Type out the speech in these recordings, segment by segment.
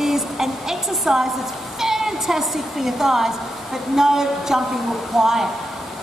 exercise that's fantastic for your thighs, but no jumping required.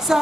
So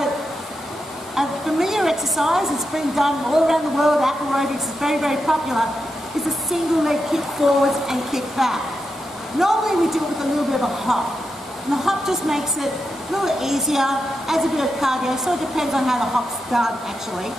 a familiar exercise, it's been done all around the world, aerobics is very, very popular, is a single leg kick forwards and kick back. Normally we do it with a little bit of a hop. And the hop just makes it a little easier, adds a bit of cardio, so it depends on how the hop's done actually.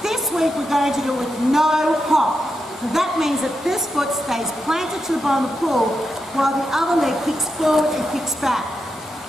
This week we're going to do it with no hop. That means that this foot stays planted to the bottom of the pool while the other leg kicks forward and kicks back.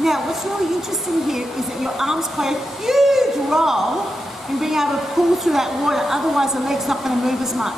Now, what's really interesting here is that your arms play a huge role in being able to pull through that water, otherwise the leg's not going to move as much.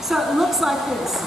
So it looks like this.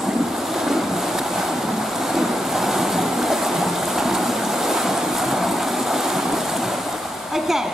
Okay,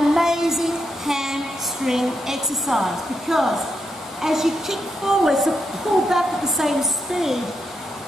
amazing hamstring exercise because as you kick forward to pull back at the same speed,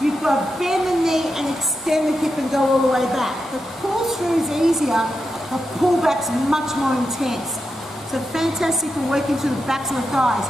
You've got to bend the knee and extend the hip and go all the way back. The pull through is easier, the pull back's much more intense. So fantastic for working through the backs of the thighs.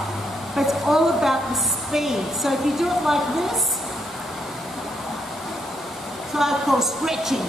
But it's all about the speed. So if you do it like this, so I call stretching.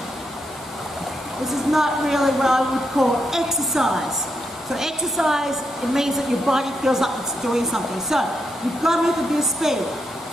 This is not really what I would call exercise. So exercise, it means that your body feels like it's doing something. So you've got to move a bit of speed.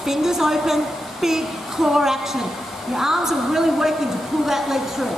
Fingers open, big core action. Your arms are really working to pull that leg through.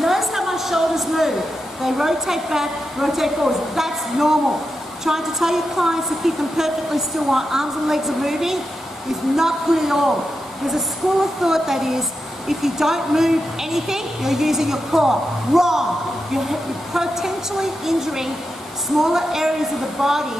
Notice how my shoulders move. They rotate back, rotate forwards. That's normal. Trying to tell your clients to keep them perfectly still while arms and legs are moving is not good at all. There's a school of thought that is, if you don't move anything, you're using your core. Wrong. You're potentially injuring smaller areas of the body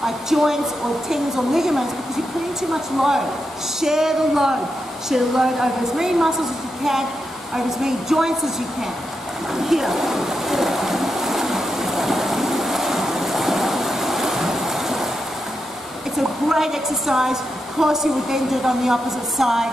like joints or tendons or ligaments because you're putting too much load. Share the load. Share the load over as many muscles as you can, over as many joints as you can. Here. It's a great exercise. Course, you would then do it on the opposite side.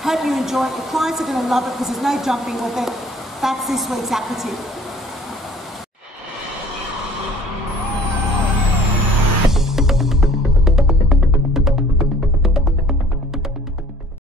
Hope you enjoy it. Your clients are going to love it because there's no jumping with it. That's this week's aptitude.